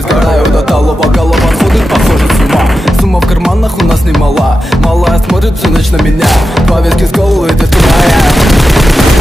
сгорают от алого Голова. Сходит, похоже, с ума. Сумма в карманах у нас немала. Малая смотрит всю ночь на меня. Два виски с головы, ты твоя.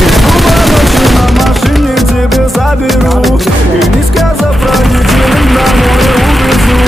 И снова ночью на машине тебе заберу. И не сказав про неделю на море увезу.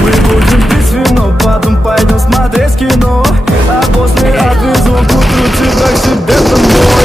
Мы будем пить вино, потом пойдем смотреть кино. А после отвезу к утру тебя к себе домой.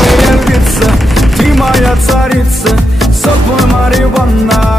Моя пицца, ты моя царица. Сок твой мариванна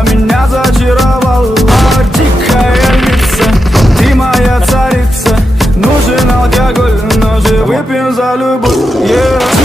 pimpin' Zalebo, yeah.